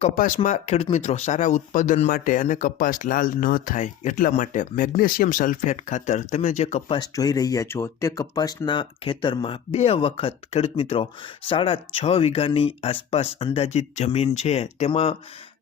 કપાસમાં ખેડૂત મિત્રો સારા ઉત્પાદન માટે અને કપાસ લાલ ન થાય એટલા માટે મેગ્નેશિયમ સલ્ફેટ ખાતર. તમે જે કપાસ જોઈ રહ્યા છો તે કપાસના ખેતરમાં બે વખત ખેડૂત મિત્રો સાડા છ વીઘાની આસપાસ અંદાજિત જમીન છે. તેમાં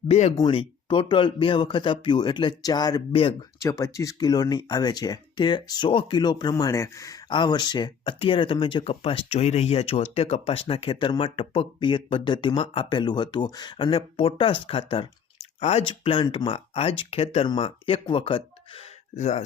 બે ગુણી ટોટલ બે વખત આપ્યું એટલે ચાર બેગ જે પચીસ કિલોની આવે છે. તે સો કિલો પ્રમાણે આ વર્ષે અત્યારે તમે જે કપાસ જોઈ રહ્યા છો તે કપાસના ખેતરમાં ટપક પિયત પદ્ધતિમાં આપેલું હતું. અને પોટાશ ખાતર આ જ પ્લાન્ટમાં, આ જ ખેતરમાં એક વખત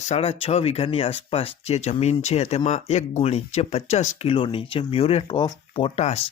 સાડા છ વીઘાની આસપાસ જે જમીન છે તેમાં એક ગુણી જે પચાસ કિલોની જે મ્યુરેટ ઓફ પોટાશ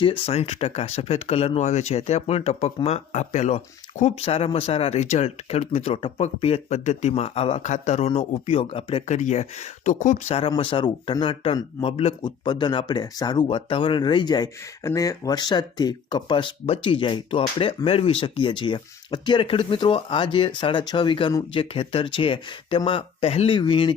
જે સાહીઠ ટકા સફેદ કલરનો આવે છે તે પણ ટપકમાં આપેલો. ખૂબ સારામાં સારા રિઝલ્ટ ખેડૂત મિત્રો, ટપક પિયત પદ્ધતિમાં આવા ખાતરોનો ઉપયોગ આપણે કરીએ તો ખૂબ સારામાં સારું ટનાટન મબલક ઉત્પાદન આપણે સારું વાતાવરણ રહી જાય અને વરસાદથી કપાસ બચી જાય તો આપણે મેળવી શકીએ છીએ. અત્યારે ખેડૂત મિત્રો, આ જે સાડા છ વીઘાનું જે ખેતર છે, તેમાં પહેલી વીણ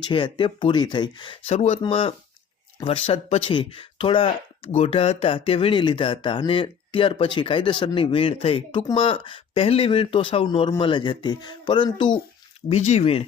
છે તે પૂરી થઈ. શરૂઆતમાં વરસાદ પછી થોડા ગોઢા હતા, તે વીણી લીધા હતા અને ત્યાર પછી કાયદેસરની વીણ થઈ. ટૂંકમાં પહેલી વીણ તો સાવ નોર્મલ જ હતી, પરંતુ બીજી વીણ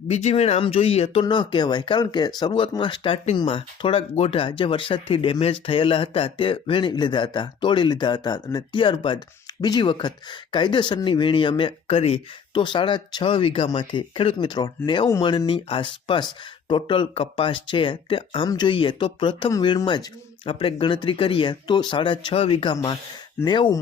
બીજી વીણ આમ જોઈએ તો ન કહેવાય, કારણ કે શરૂઆતમાં, સ્ટાર્ટિંગમાં થોડાક ગોઢા જે વરસાદથી ડેમેજ થયેલા હતા તે વીણી લીધા હતા, તોડી લીધા હતા અને ત્યારબાદ બીજી વખત કાયદેસરની વીણી અમે કરી તો સાડા છ વીઘામાંથી, ખેડૂત મિત્રો, નેવું મણની આસપાસ ટોટલ કપાસ છે તે આમ જોઈએ તો પ્રથમ વીણમાં જ આપણે ગણતરી કરીએ તો સાડા છ વીઘામાં નેવું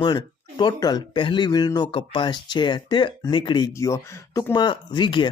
મણ ટોટલ પહેલી વીણનો કપાસ છે તે નીકળી ગયો. ટૂંકમાં વીઘે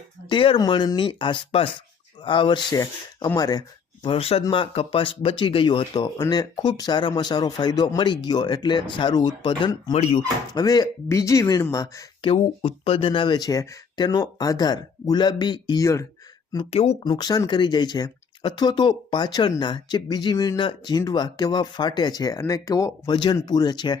તેર મણની આસપાસ આ વર્ષે અમારે વરસાદમાં કપાસ બચી ગયો હતો અને ખૂબ સારામાં સારો ફાયદો મળી ગયો એટલે સારું ઉત્પાદન મળ્યું. હવે બીજી વીણમાં કેવું ઉત્પાદન આવે છે? તેનો આધાર ગુલાબી ઈયળનું કેવું નુકસાન કરી જાય છે? અથવા તો પાછળના જે બીજી વીણના ઝીંડવા કેવા ફાટે છે અને કેવો વજન પૂરે છે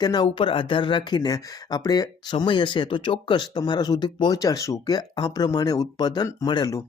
તેના ઉપર આધાર રાખીને આપણે સમય હશે તો ચોક્કસ તમારા સુધી પહોંચાડશું કે આ પ્રમાણે ઉત્પાદન મળેલું.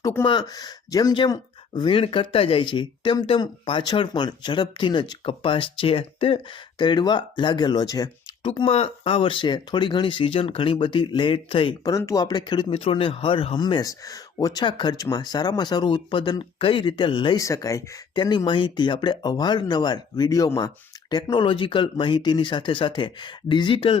ટૂંકમાં જેમ જેમ વીણ કરતા જાય છે. તેમ તેમ પાછળ પણ ઝડપથી જ કપાસ છે તે તેડવા લાગેલો છે. ટૂંકમાં આ વર્ષે થોડી ઘણી સિઝન ઘણી બધી લેટ થઈ, પરંતુ આપણે ખેડૂત મિત્રોને હર હંમેશ ઓછા ખર્ચમાં સારામાં સારું ઉત્પાદન કઈ રીતે લઈ શકાય તેની માહિતી આપણે અવારનવાર વિડીયોમાં ટેકનોલોજીકલ માહિતીની સાથે સાથે ડિજિટલ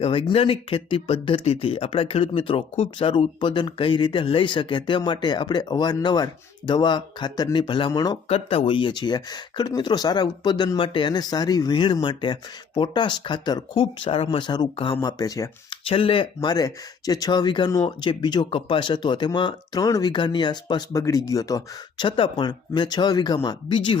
વૈજ્ઞાનિક ખેતી પદ્ધતિથી આપણા ખેડૂત મિત્રો ખૂબ સારું ઉત્પાદન કઈ રીતે લઈ શકે તે માટે આપણે અવારનવાર દવા, ખાતરની ભલામણો કરતા હોઈએ છીએ. ખેડૂત મિત્રો, સારા ઉત્પાદન માટે અને સારી વીણ માટે પોટાશ ખાતર ખૂબ સારામાં સારું કામ આપે છે. છેલ્લે મારે જે છ વીઘાનો જે બીજો કપાસ હતો, તેમાં ત્રણ વીઘાની આસપાસ બગડી ગયો હતો. છતાં પણ મેં છ વીઘામાં બીજી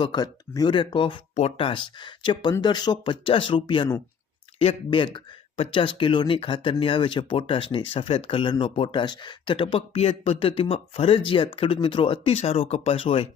વખત મ્યુરેટ ઓફ પોટાશ, જે પંદરસો પચાસ રૂપિયાનું એક બેગ પચાસ કિલોની ખાતરની આવે છે પોટાશની, સફેદ કલરનો પોટાશ. તે ટપક પિયત પદ્ધતિમાં ફરજિયાત, ખેડૂત મિત્રો, અતિ સારો કપાસ હોય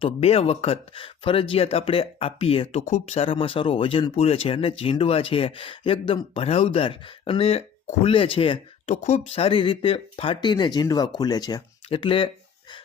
તો બે વખત ફરજિયાત આપણે આપીએ તો ખૂબ સારામાં સારો વજન પૂરે છે અને ઝીંડવા છે, એકદમ ભરાવદાર અને ખુલે છે. તો ખૂબ સારી રીતે ફાટીને ઝીંડવા ખુલે છે. એટલે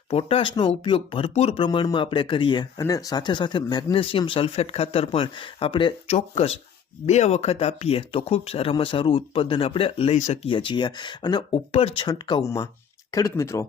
પોટાશનો ઉપયોગ ભરપૂર પ્રમાણમાં આપણે કરીએ અને સાથે સાથે મેગ્નેશિયમ સલ્ફેટ ખાતર પણ આપણે ચોક્કસ બે વખત આપીએ તો ખૂબ સારામાં સારું ઉત્પાદન આપણે લઈ શકીએ છીએ. અને ઉપર છંટકાવમાં, ખેડૂત મિત્રો,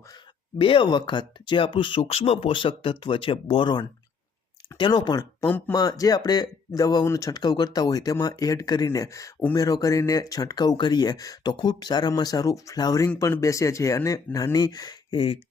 બે વખત જે આપણું સૂક્ષ્મ પોષક તત્વ છે બોરોન, તેનો પણ પંપમાં જે આપણે દવાઓનો છંટકાવ કરતા હોય તેમાં એડ કરીને, ઉમેરો કરીને છંટકાવ કરીએ તો ખૂબ સારામાં સારું ફ્લાવરિંગ પણ બેસે છે અને નાની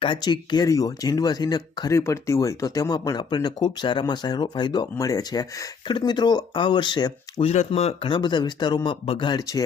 કાચી કેરીઓ ઝીંડવા થઈને ખરી પડતી હોય તો તેમાં પણ આપણને ખૂબ સારામાં સારો ફાયદો મળે છે. ખેડૂત મિત્રો, આ વર્ષે ગુજરાતમાં ઘણા બધા વિસ્તારોમાં બગાડ છે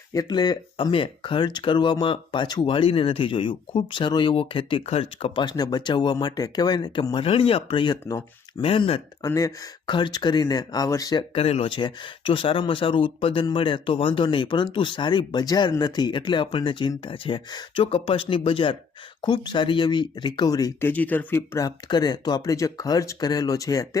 એટલે અમે ખર્ચ કરવામાં પાછું વાળીને નથી જોયું. ખૂબ સારો એવો ખેતી ખર્ચ કપાસને બચાવવા માટે કહેવાય ને કે મરણિયા પ્રયત્નો, મહેનત અને ખર્ચ કરીને આ વર્ષે કરેલો છે. જો સારામાં સારું ઉત્પાદન મળે તો વાંધો નહીં, પરંતુ સારી બજાર નથી એટલે આપણને ચિંતા છે. જો કપાસની બજાર ખૂબ સારી એવી રિકવરી તેજી તરફી પ્રાપ્ત કરે તો આપણે જે ખર્ચ કરેલો છે તે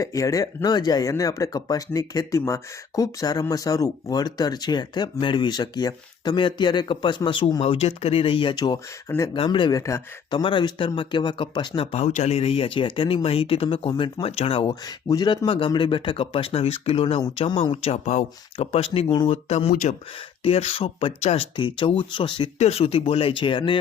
એડે ન જાય અને આપણે કપાસની ખેતીમાં ખૂબ સારામાં સારું વળતર છે તે મેળવી શકીએ. તમે અત્યારે કપાસમાં શું માવજત કરી રહ્યા છો અને ગામડે બેઠા તમારા વિસ્તારમાં કેવા કપાસના ભાવ ચાલી રહ્યા છે તેની માહિતી તમે કોમેન્ટમાં જણાવો. ગુજરાતમાં ગામડે બેઠા કપાસના વીસ કિલોના ઊંચામાં ઊંચા ભાવ, કપાસની ગુણવત્તા મુજબ તેરસો પચાસથી ચૌદસો સિત્તેર સુધી બોલાય છે. અને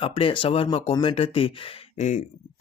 આપણે સવારમાં કોમેન્ટ હતી, એ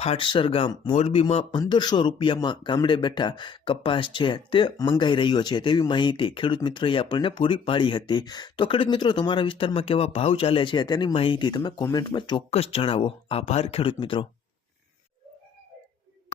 ફાટસર ગામ મોરબીમાં પંદરસો રૂપિયામાં ગામડે બેઠા કપાસ છે, તે મંગાઈ રહ્યો છે. તેવી માહિતી ખેડૂત મિત્રોએ આપણને પૂરી પાડી હતી. તો ખેડૂત મિત્રો, તમારા વિસ્તારમાં કેવા ભાવ ચાલે છે તેની માહિતી તમે કોમેન્ટમાં ચોક્કસ જણાવો. આભાર ખેડૂત મિત્રો.